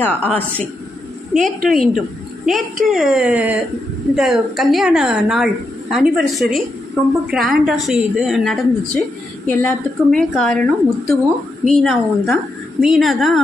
வைக்க ஆசை. நேற்று இன்றும். நேற்று இந்த கல்யாண நாள் அனிவர்சரி ரொம்ப கிராண்டாக செய்து நடந்துச்சு. எல்லாத்துக்குமே காரணம் முத்துவும் மீனாவும் தான். மீனா தான்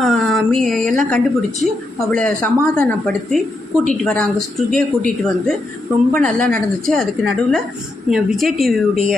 மீ எல்லாம் கண்டுபிடிச்சி அவளை சமாதானப்படுத்தி கூட்டிகிட்டு வராங்க. ஸ்டுடியோ கூட்டிகிட்டு வந்து ரொம்ப நல்லா நடந்துச்சு. அதுக்கு நடுவில் விஜய் டிவியுடைய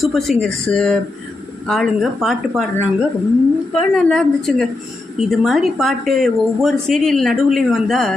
சூப்பர் சிங்கர்ஸு ஆளுங்க பாட்டு பாடுறாங்க. ரொம்ப நல்லா இருந்துச்சுங்க. இது மாதிரி பாட்டு ஒவ்வொரு சீரியல் நடுவுலையும் வந்தால்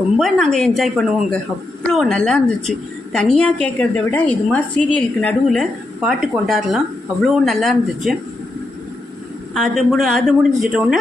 ரொம்ப நாங்கள் என்ஜாய் பண்ணுவோங்க. அவ்வளோ நல்லா இருந்துச்சு. தனியாக கேட்குறத விட இது மாதிரி சீரியலுக்கு நடுவில் பாட்டு கொண்டாடலாம். அவ்வளோ நல்லா இருந்துச்சு. அது முடி அது முடிஞ்சிட்டோன்னே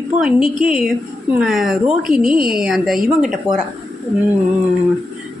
இப்போது இன்றைக்கி ரோகிணி அந்த இவங்கிட்ட போகிறாள்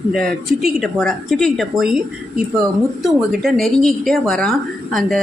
இந்த சிட்டிக்கிட்ட போகிறா சிட்டிக்கிட்ட போய் இப்போ முத்து உங்ககிட்ட நெருங்கிக்கிட்டே வரான். அந்த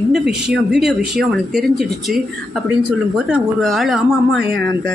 இந்த விஷயம் வீடியோ விஷயம் அவனுக்கு தெரிஞ்சிடுச்சு அப்படின்னு சொல்லும்போது ஒரு ஆள் ஆமாம் ஆமாம் என் அந்த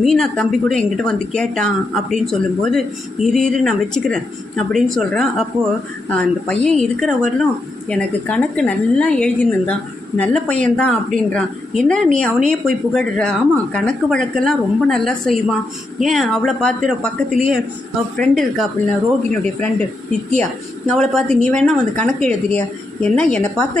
மீனா தம்பி கூட என்கிட்ட வந்து கேட்டான். அப்படின்னு சொல்லும்போது இரு இரு நான் வச்சுக்கிறேன். அப்படின்னு சொல்கிறான் அப்போது அந்த பையன் இருக்கிற வரலும் எனக்கு கணக்கு நல்லா எழுதினுந்தான் நல்ல பையன்தான் அப்படின்றான். என்ன நீ அவனையே போய் புகழ்ற? ஆமாம் கணக்கு வழக்கெல்லாம் ரொம்ப நல்லா செய்வான். ஏன் அவளை பார்த்து பக்கத்துலேயே அவள் ஃப்ரெண்டு இருக்கா அப்படின்னா ரோகினுடைய ஃப்ரெண்டு நித்யா. அவளை பார்த்து நீ வேணா வந்து கணக்கு எழுதுறியா? என்ன என்னை பார்த்தா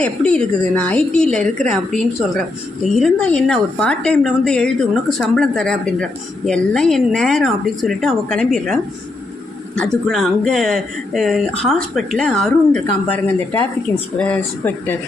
எப்படி இருக்குது? நான் ஐடியில் இருக்கிறேன் அப்படின்னு சொல்கிறேன் இருந்தால் என்ன ஒரு பார்ட் டைமில் வந்து எழுது உனக்கு சம்பளம் தரேன் அப்படின்ற. எல்லாம் என் நேரம் அப்படின்னு சொல்லிட்டு அவள் கிளம்பிடுறான் அதுக்குள்ள அங்கே ஹாஸ்பிட்டலில் அருண் இருக்கான் பாருங்கள் இந்த டிராஃபிக் இன்ஸ்பெக்டர்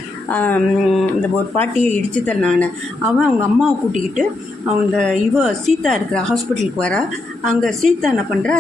இந்த ஒரு பாட்டியை இடிச்சு நான். அவன் அவங்க அம்மாவை கூட்டிக்கிட்டு அவங்க இவ சீதா இருக்கிற ஹாஸ்பிட்டலுக்கு வரா. அங்கே சீதா என்ன பண்ணுறா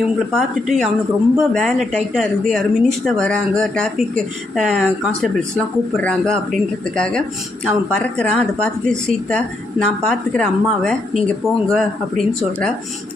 இவங்களை பார்த்துட்டு அவனுக்கு ரொம்ப வேலை டைட்டாக இருக்குது யாரும் மினிஸ்டர் வராங்க டிராஃபிக் கான்ஸ்டபிள்ஸ்லாம் கூப்பிடுறாங்க அப்படின்றதுக்காக அவன் பறக்கிறான். அதை பார்த்துட்டு சீதா நான் பார்த்துக்கிற அம்மாவை நீங்கள் போங்க அப்படின்னு சொல்கிறா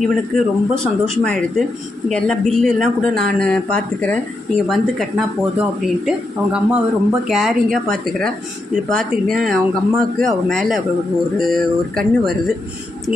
இவனுக்கு ரொம்ப சந்தோஷமாகிடுது இங்கே எல்லாம் பில்லு எல்லாம் கூட நான் பார்த்துக்கிறேன். நீங்கள் வந்து கட்டினா போதும் அப்படின்ட்டு. அவங்க அம்மாவை ரொம்ப கேரிங்காக பார்த்துக்கிறா. இது பார்த்துக்கிட்டு அவங்க அம்மாவுக்கு அவன் மேலே ஒரு ஒரு ஒரு கண்ணு வருது.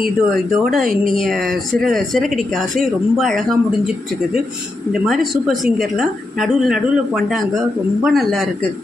இது இதோட நீங்கள் சிற சிறகடிக்க ஆசை ரொம்ப அழகாக முடிஞ்சிட்ருக்குது இந்த மாதிரி சூப்பர் சிங்கர்லாம் நடுவில் நடுவில் கொண்டாங்க. ரொம்ப நல்லா இருக்குது